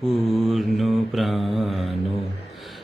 পূর্ণ প্রাণ,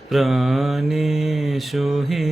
প্রাণে সোহে।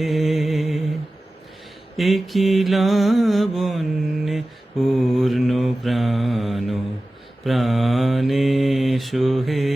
একিলাবন্যে পূর্ণ প্রাণ, প্রাণে সোহে।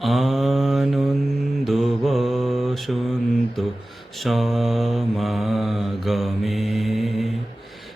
আনন্দ বসন্ত সমাগমে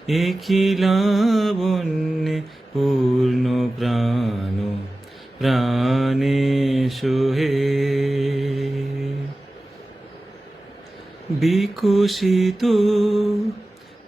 একিলাবন্যে পূর্ণ প্রাণ প্রাণে সোহে বিকশিত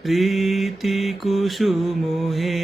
প্রীতি কুসুমহে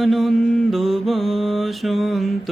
আনন্দ বসন্ত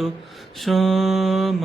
সমাগমে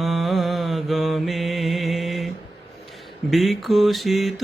বিকশিত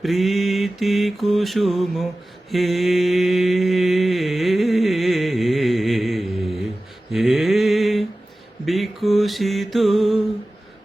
প্রীতি কুসুম হে হে বিকশিত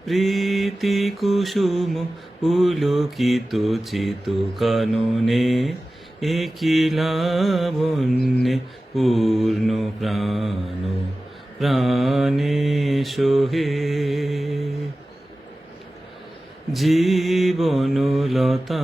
প্রীতি কুসুম পুলকিত চিত কাননে একিলাবন্যে পূর্ণ প্রাণ, প্রাণে সোহে। জীবনলতা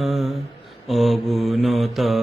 অবনতা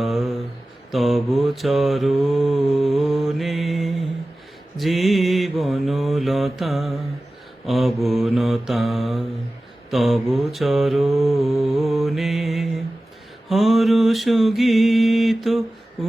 তব চরণে জীবনলতা অবনতা তব চরণে হরষ গীত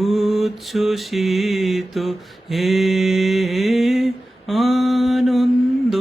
উচ্ছ্বসিত হে আনন্দ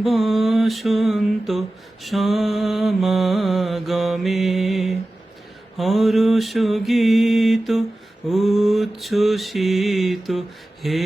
বসন্ত সমাগমে হরষ গীত উচ্ছ্বসিত। হে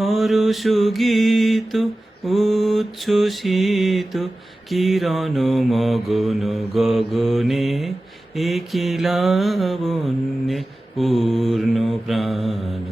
হরষ গীত উচ্ছ্বসিত। কিরণ মগন গগনে একিলাবন্যে পূর্ণ প্রাণ,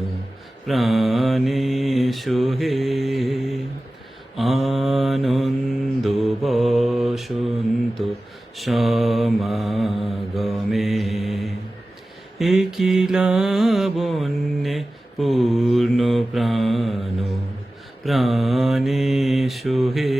প্রাণে সোহে। আনন্দ বসন্ত সমাগমে। একিলাবন্যে পূর্ণ প্রাণ প্রাণে সোহে।